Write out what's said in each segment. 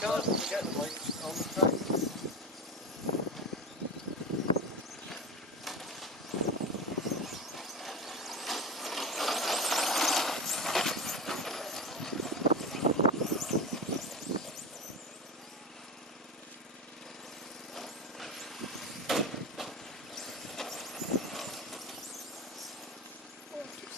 Go.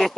And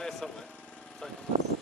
there somewhere.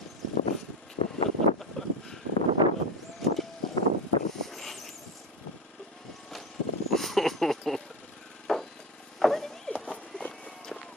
I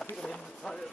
think I'm in the toilet.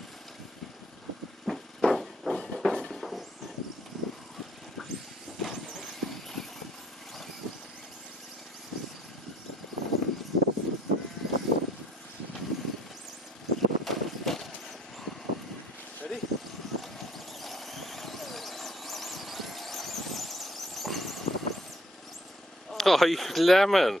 Oh, you lemon!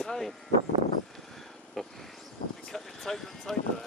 Tight. We cut it tight tighter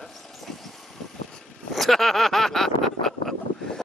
there. Eh?